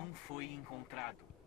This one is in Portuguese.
não foi encontrado.